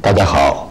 大家好，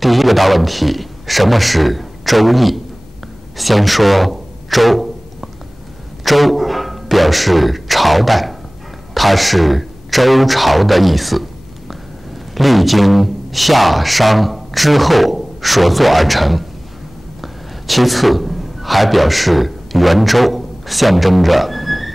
第一个大问题：什么是《周易》？先说“周”，“周”表示朝代，它是周朝的意思，历经夏商之后所作而成。其次，还表示圆周，象征着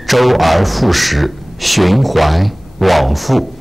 周而复始、循环往复。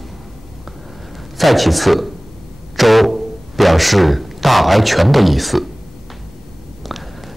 再其次，周表示大而全的意思，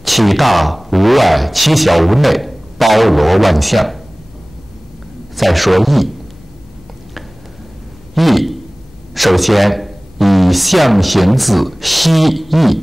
其大无外，其小无内，包罗万象。再说易，易首先以象形字蜥蜴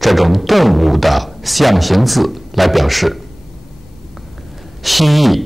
这种动物的象形字来表示。蜥蜴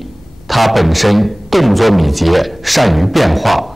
它本身动作敏捷，善于变化。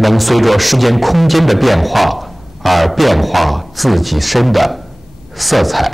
能随着时间、空间的变化而变化自己身的色彩。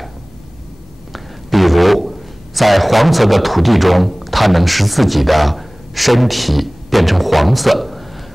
比如，在黄色的土地中，它能使自己的身体变成黄色；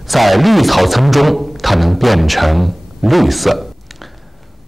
在绿草丛中，它能变成绿色。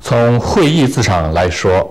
从会意字上来说，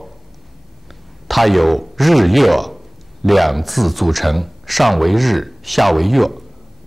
它由日月两字组成，上为日，下为月，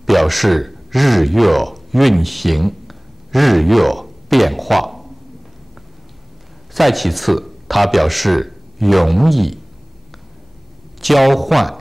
表示日月。运行，日月变化。再其次，它表示容易、交换、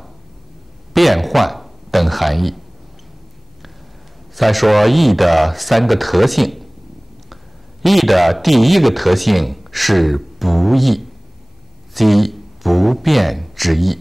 变换等含义。再说易的三个特性，易的第一个特性是不易，即不变之意。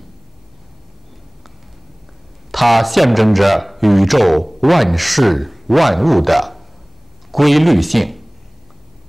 它象征着宇宙万事。万物的规律性，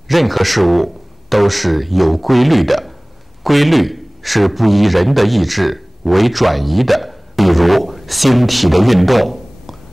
任何事物都是有规律的，规律是不以人的意志为转移的。比如星体的运动，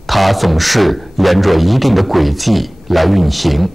它总是沿着一定的轨迹来运行。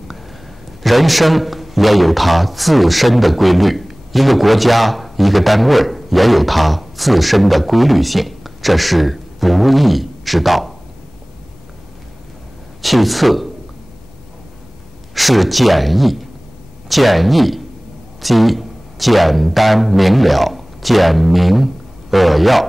人生也有它自身的规律，一个国家、一个单位也有它自身的规律性，这是不易之道。其次，是简易，简易即简单明了、简明扼要。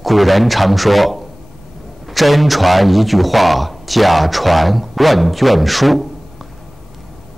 古人常说：“真传一句话，假传万卷书。”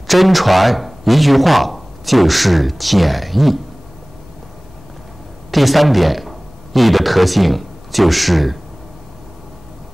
真传一句话就是简易。第三点，易的特性就是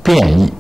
变异。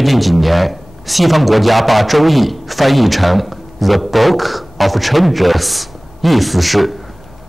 最近几年，西方国家把《周易》翻译成 “The Book of Changes”，意思是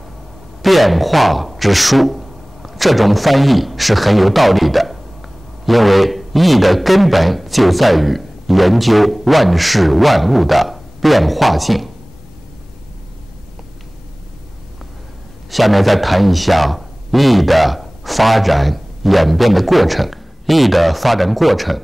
“变化之书”。这种翻译是很有道理的，因为易的根本就在于研究万事万物的变化性。下面再谈一下易的发展演变的过程。易的发展过程。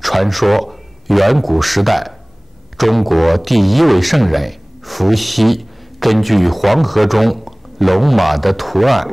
传说，远古时代，中国第一位圣人伏羲根据黄河中龙马的图案，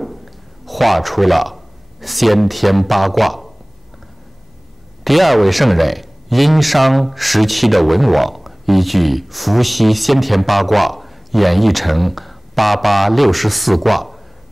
画出了先天八卦。第二位圣人殷商时期的文王，依据伏羲先天八卦演绎成八八六十四卦，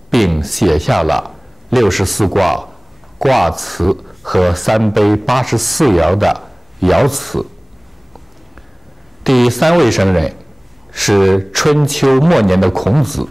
并写下了六十四卦卦辞。和三杯八十四爻的爻辞。第三位圣人是春秋末年的孔子，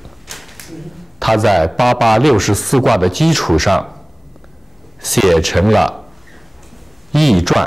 他在八八六十四卦的基础上写成了《易传》，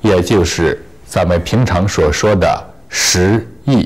也就是咱们平常所说的《十易》。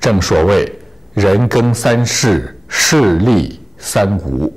正所谓“人耕三世，事立三谷”。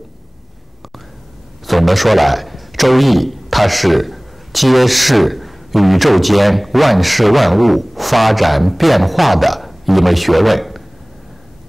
总的说来，《周易》它是揭示宇宙间万事万物发展变化的一门学问。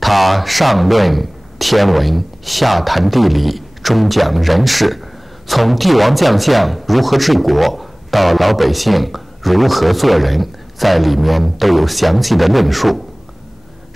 它上论天文，下谈地理，中讲人事，从帝王将相如何治国，到老百姓如何做人，在里面都有详细的论述。《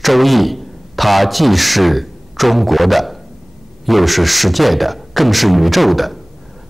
周易》它既是中国的。又是世界的，更是宇宙的，《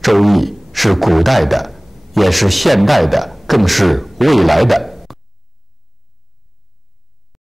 周易》是古代的，也是现代的，更是未来的。